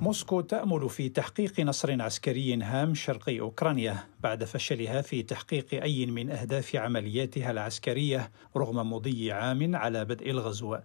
موسكو تأمل في تحقيق نصر عسكري هام شرقي أوكرانيا بعد فشلها في تحقيق أي من أهداف عملياتها العسكرية رغم مضي عام على بدء الغزو.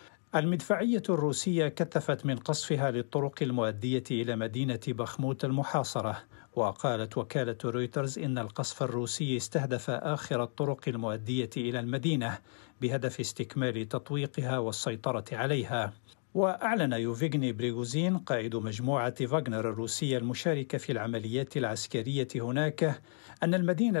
المدفعية الروسية كثفت من قصفها للطرق المؤدية إلى مدينة بخموت المحاصرة وقالت وكالة رويترز إن القصف الروسي استهدف آخر الطرق المؤدية إلى المدينة بهدف استكمال تطويقها والسيطرة عليها وأعلن يوفيغني بريغوزين قائد مجموعة فاغنر الروسية المشاركة في العمليات العسكرية هناك أن المدينة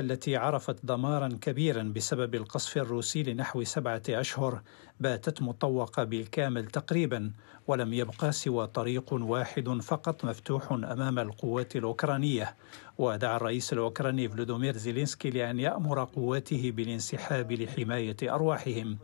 التي عرفت دمارا كبيرا بسبب القصف الروسي لنحو سبعة أشهر باتت مطوقة بالكامل تقريبا ولم يبقى سوى طريق واحد فقط مفتوح أمام القوات الأوكرانية. ودعا الرئيس الأوكراني فولوديمير زيلينسكي لأن يأمر قواته بالانسحاب لحماية أرواحهم.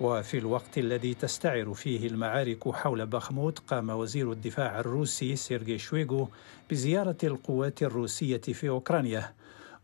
وفي الوقت الذي تستعر فيه المعارك حول باخموت قام وزير الدفاع الروسي سيرجي شويغو بزيارة القوات الروسية في أوكرانيا.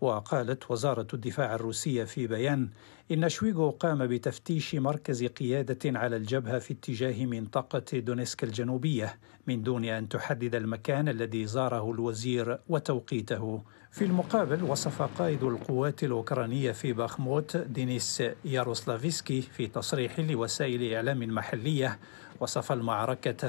وقالت وزارة الدفاع الروسية في بيان إن شويغو قام بتفتيش مركز قيادة على الجبهة في اتجاه منطقة دونيتسك الجنوبية من دون أن تحدد المكان الذي زاره الوزير وتوقيته. في المقابل وصف قائد القوات الأوكرانية في باخموت دينيس ياروسلافسكي في تصريح لوسائل إعلام محلية وصف المعركة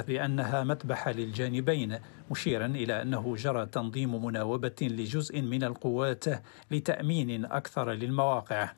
بأنها مذبحة للجانبين مشيرا إلى أنه جرى تنظيم مناوبة لجزء من القوات لتأمين أكثر للمواقع.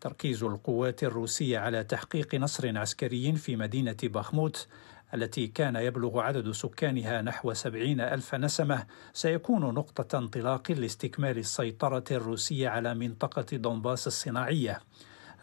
تركيز القوات الروسية على تحقيق نصر عسكري في مدينة بخموت التي كان يبلغ عدد سكانها نحو سبعين ألف نسمة سيكون نقطة انطلاق لاستكمال السيطرة الروسية على منطقة دونباس الصناعية.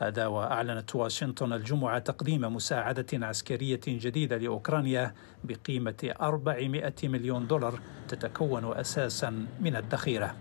هذا وأعلنت واشنطن الجمعة تقديم مساعدة عسكرية جديدة لأوكرانيا بقيمة 400 مليون دولار تتكون أساسا من الذخيرة.